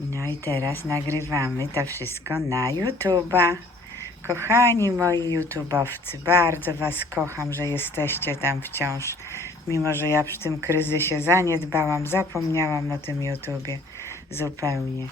No i teraz nagrywamy to wszystko na YouTube'a. Kochani moi YouTubowcy, bardzo Was kocham, że jesteście tam wciąż. Mimo, że ja przy tym kryzysie zaniedbałam, zapomniałam o tym YouTubie zupełnie.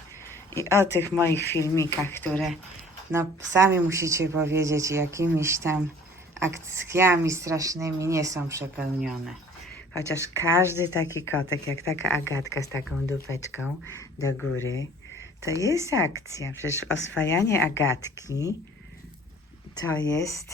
I o tych moich filmikach, które no sami musicie powiedzieć, jakimiś tam akcjami strasznymi nie są przepełnione. Chociaż każdy taki kotek, jak taka Agatka z taką dupeczką do góry, to jest akcja. Przecież oswajanie Agatki to jest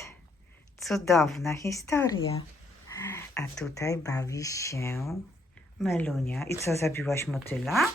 cudowna historia. A tutaj bawi się Melunia. I co, zabiłaś motyla?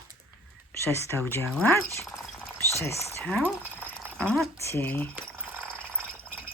Przestał działać? Przestał? O ty.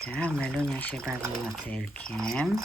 Ta Melunia się bawi motylkiem.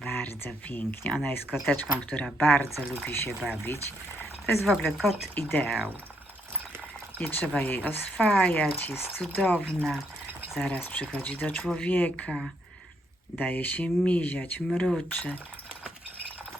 Bardzo pięknie. Ona jest koteczką, która bardzo lubi się bawić. To jest w ogóle kot ideał. Nie trzeba jej oswajać, jest cudowna. Zaraz przychodzi do człowieka. Daje się miziać, mruczy.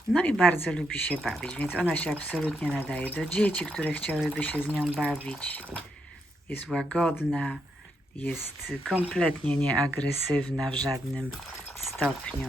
No i bardzo lubi się bawić, więc ona się absolutnie nadaje do dzieci, które chciałyby się z nią bawić. Jest łagodna, jest kompletnie nieagresywna w żadnym stopniu.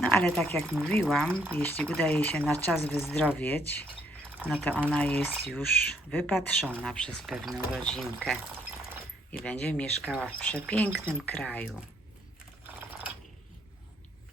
No ale tak jak mówiłam, jeśli udaje się na czas wyzdrowieć, no to ona jest już wypatrzona przez pewną rodzinkę i będzie mieszkała w przepięknym kraju,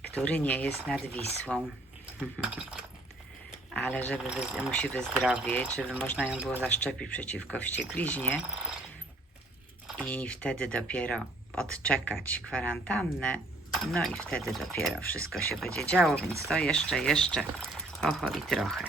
który nie jest nad Wisłą. Ale żeby wyz- musi wyzdrowieć, żeby można ją było zaszczepić przeciwko wściekliźnie i wtedy dopiero odczekać kwarantannę, no i wtedy dopiero wszystko się będzie działo, więc to jeszcze, jeszcze, oho i trochę.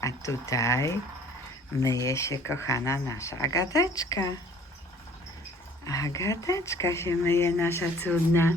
A tutaj myje się kochana nasza Agateczka. Agateczka się myje, nasza cudna.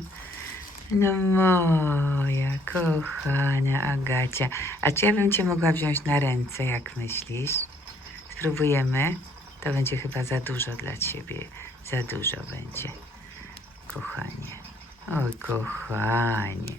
No moja kochana Agacia. A czy ja bym cię mogła wziąć na ręce, jak myślisz? Spróbujemy? To będzie chyba za dużo dla ciebie. Za dużo będzie. Kochanie. Oj, kochanie.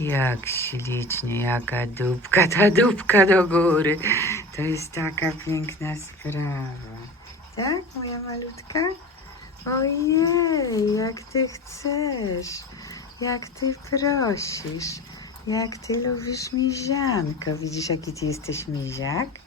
Jak ślicznie, jaka dupka, ta dupka do góry. To jest taka piękna sprawa. Tak, moja malutka? Ojej, jak ty chcesz, jak ty prosisz, jak ty lubisz mizianko. Widzisz, jaki ty jesteś miziak?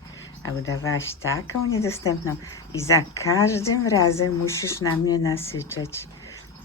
A udawałaś taką niedostępną i za każdym razem musisz na mnie nasyczeć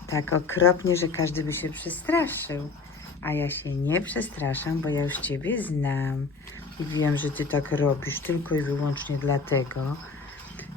tak okropnie, że każdy by się przestraszył. A ja się nie przestraszam, bo ja już ciebie znam. I wiem, że ty tak robisz tylko i wyłącznie dlatego,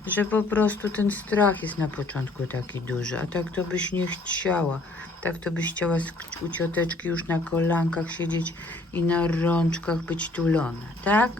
że po prostu ten strach jest na początku taki duży, a tak to byś nie chciała. Tak to byś chciała u cioteczki już na kolankach siedzieć i na rączkach być tulona, tak?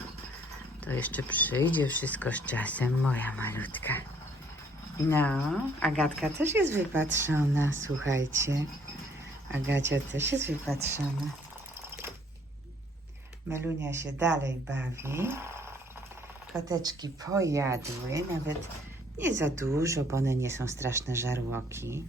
To jeszcze przyjdzie wszystko z czasem, moja malutka. No, Agatka też jest wypatrzona, słuchajcie. Agacia też jest wypatrzona. Melunia się dalej bawi. Koteczki pojadły, nawet nie za dużo, bo one nie są straszne żarłoki.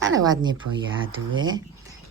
Ale ładnie pojadły.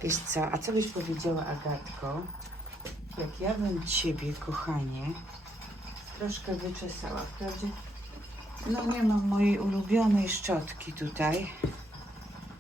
Wiesz co, a co byś powiedziała, Agatko, jak ja bym ciebie, kochanie, troszkę wyczesała. Wprawdzie, no nie mam mojej ulubionej szczotki tutaj,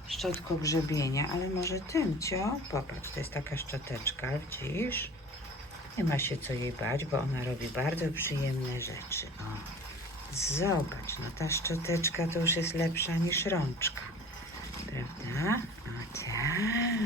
szczotką grzebienia, ale może tym, cio? Popatrz, to jest taka szczoteczka, widzisz? Nie ma się co jej bać, bo ona robi bardzo przyjemne rzeczy. O, zobacz, no ta szczoteczka to już jest lepsza niż rączka. Prawda? O tak.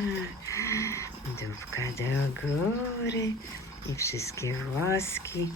Dupka do góry i wszystkie włoski,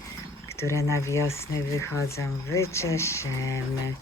które na wiosnę wychodzą, wyczeszemy.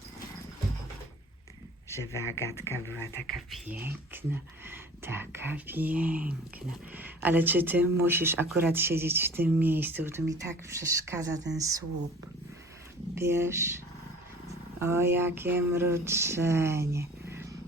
Żeby Agatka była taka piękna, taka piękna. Ale czy ty musisz akurat siedzieć w tym miejscu, bo to mi tak przeszkadza ten słup. Wiesz? O, jakie mruczenie.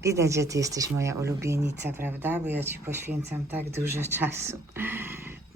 Widać, że ty jesteś moja ulubienica, prawda? Bo ja ci poświęcam tak dużo czasu.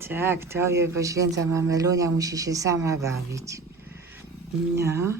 Tak, tobie poświęcam, a Melunia musi się sama bawić. No.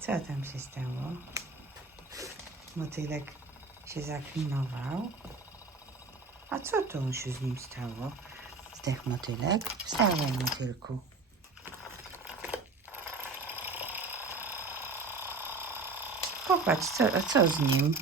Co tam się stało? Motylek się zaklinował. A co to się z nim stało? Zdech motylek? Wstawaj, motylku. Popatrz, co, co z nim?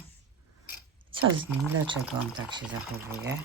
Co z nim? Dlaczego on tak się zachowuje?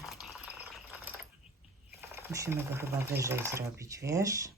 Musimy go chyba wyżej zrobić, wiesz?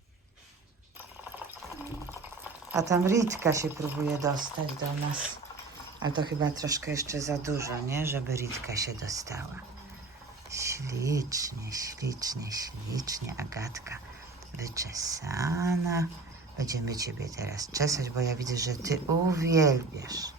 A tam Ritka się próbuje dostać do nas. Ale to chyba troszkę jeszcze za dużo, nie? Żeby Ritka się dostała. Ślicznie, ślicznie, ślicznie, Agatka. Wyczesana. Będziemy Ciebie teraz czesać, bo ja widzę, że Ty uwielbiasz.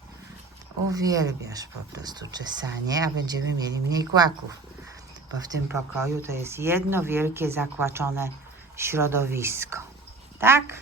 Uwielbiasz po prostu czesanie, a będziemy mieli mniej kłaków. Bo w tym pokoju to jest jedno wielkie zakłaczone środowisko. Tak?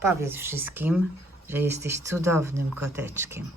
Powiedz wszystkim, że jesteś cudownym koteczkiem.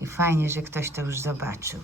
I fajnie, że ktoś to już zobaczył.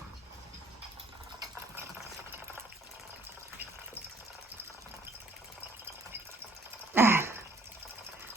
Ech,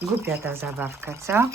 głupia ta zabawka, co?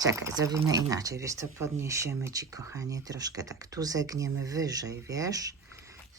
Czekaj, zrobimy inaczej. Wiesz co, podniesiemy ci, kochanie, troszkę tak. Tu zegniemy wyżej, wiesz?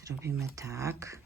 Zrobimy tak,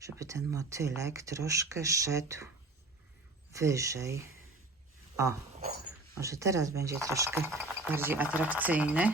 żeby ten motylek troszkę szedł wyżej. O, może teraz będzie troszkę bardziej atrakcyjny.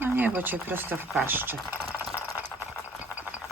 No nie, bo cię prosto w paszczę.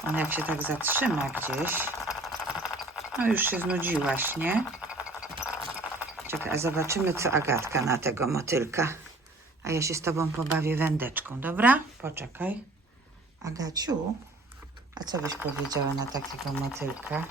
On jak się tak zatrzyma gdzieś, no już się znudziłaś, nie? Czekaj, a zobaczymy, co Agatka na tego motylka. A ja się z tobą pobawię wędeczką, dobra? Poczekaj. Agaciu, a co byś powiedziała na takiego motylka?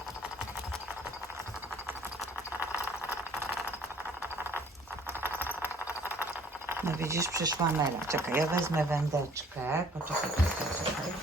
No widzisz, przyszła Mela. Czekaj, ja wezmę wędeczkę. Poczekaj, poczekaj.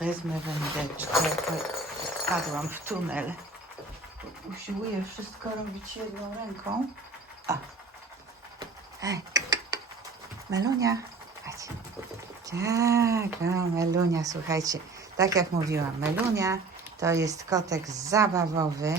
Wezmę wędeczkę. Wpadłam w tunel. Usiłuję wszystko robić jedną ręką. O. Hej. Melunia. Chodź. Tak, no Melunia, słuchajcie. Tak jak mówiłam, Melunia to jest kotek zabawowy.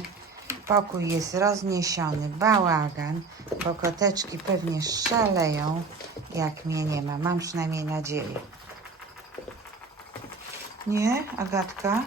Pokój jest rozniesiony, bałagan, bo koteczki pewnie szaleją, jak mnie nie ma. Mam przynajmniej nadzieję. Nie, Agatka?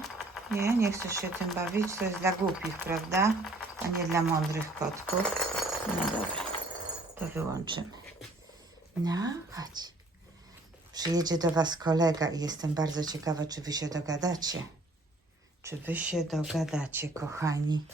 Nie, nie chcesz się tym bawić? To jest dla głupich, prawda? A nie dla mądrych kotków. No dobra, to wyłączymy. No, chodź. Przyjedzie do Was kolega i jestem bardzo ciekawa, czy Wy się dogadacie. Czy Wy się dogadacie, kochani?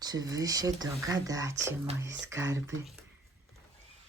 Czy Wy się dogadacie, moje skarby?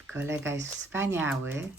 Kolega jest wspaniały.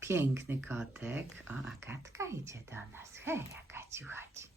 Piękny kotek. O, Agatka idzie do nas. Hej, Agaciu, chodź.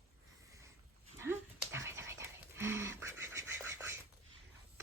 No, dawaj, dawaj, dawaj. Puść, puść, puść, puść, puść,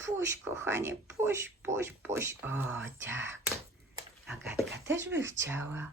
puść. Kochanie, puść, puść, puść. O, tak. Agatka też by chciała.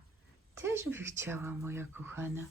Też by chciała, moja kochana.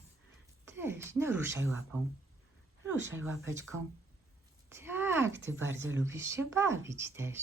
Też. No, ruszaj łapą. Ruszaj łapeczką. Tak, ty bardzo lubisz się bawić też.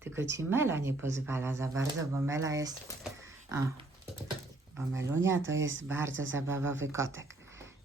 Tylko ci Mela nie pozwala za bardzo, bo Mela jest. O, bo Melunia to jest bardzo zabawowy kotek.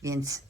Więc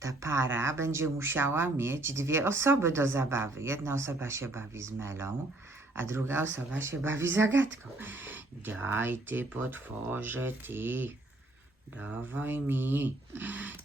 ta para będzie musiała mieć dwie osoby do zabawy. Jedna osoba się bawi z Melą, a druga osoba się bawi z zagadką. Daj ty potworze, ty. Dawaj mi.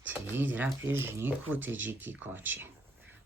Ty drapieżniku, ty dziki kocie.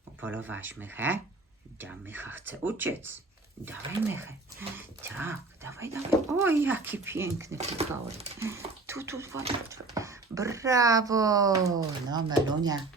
Upolowałaś mychę? Da mycha chce uciec. Dawaj mychę. Tak, dawaj, dawaj. Oj, jaki piękny pikołek. Tu, tu, tu, tu, tu. Brawo. No, Melunia.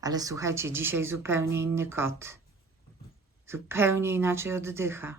Ale słuchajcie, dzisiaj zupełnie inny kot. Zupełnie inaczej oddycha.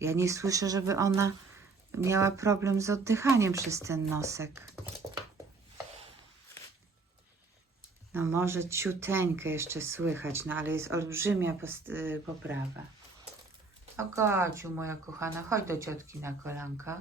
Ja nie słyszę, żeby ona miała problem z oddychaniem przez ten nosek. No może ciuteńkę jeszcze słychać, no ale jest olbrzymia y, poprawa. Agaciu, moja kochana, chodź do ciotki na kolanka.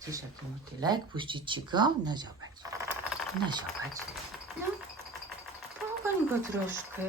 Gdzieś jaki motylek? Puścić ci go? No zobacz. No zobacz. No, pogoń go troszkę.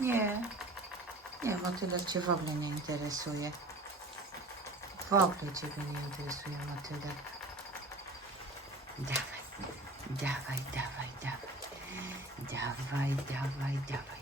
Nie. Nie, motylek cię w ogóle nie interesuje. W ogóle ciebie nie interesuje motylek. Dawaj, dawaj, dawaj, dawaj. Dawaj, dawaj, dawaj.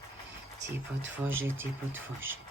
Ty potworze, ty potworze.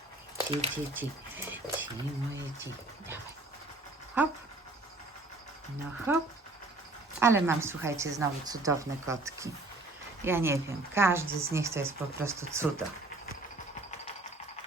Ty, ty, ty. Ty moje ty. Dawaj. Hop. No hop. Ale mam, słuchajcie, znowu cudowne kotki. Ja nie wiem, każdy z nich to jest po prostu cudo.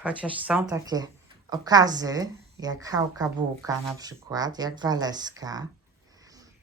Chociaż są takie okazy, jak Hałka Bułka na przykład, jak Waleska,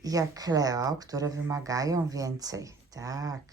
jak Kleo, które wymagają więcej. Tak.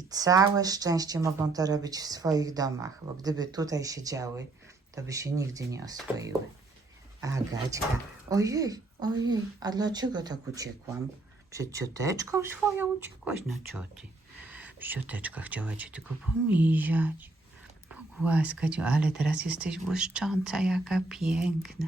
I całe szczęście mogą to robić w swoich domach, bo gdyby tutaj siedziały, to by się nigdy nie oswoiły. A Gaćka, ojej, ojej, a dlaczego tak uciekłam? Przed cioteczką swoją uciekłaś? No cioty. Cioteczka chciała cię tylko pomiziać, pogłaskać, ale teraz jesteś błyszcząca, jaka piękna.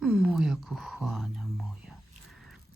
Moja kochana, moja.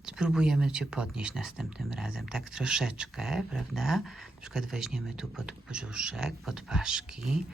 Spróbujemy cię podnieść następnym razem, tak troszeczkę, prawda? Na przykład weźmiemy tu pod brzuszek, pod paszki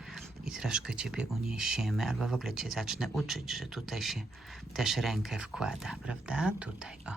i troszkę ciebie uniesiemy, albo w ogóle cię zacznę uczyć, że tutaj się też rękę wkłada, prawda? Tutaj, o,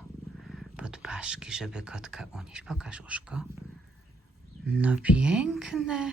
pod paszki, żeby kotka unieść. Pokaż uszko. No piękne,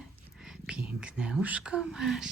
piękne uszko masz.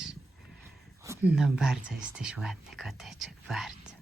No bardzo jesteś ładny koteczek, bardzo,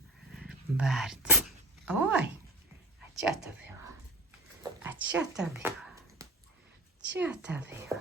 bardzo. Oj, co to było? A co to było? Co to było?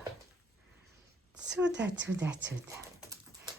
Cuda, cuda, cuda.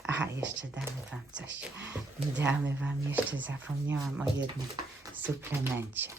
Aha, jeszcze damy wam coś. Damy wam jeszcze, zapomniałam o jednym suplemencie.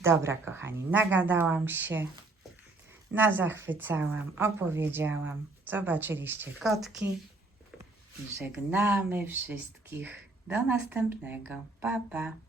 Dobra, kochani, nagadałam się, nazachwycałam, opowiedziałam. Zobaczyliście kotki. I żegnamy wszystkich. Do następnego. Pa, pa.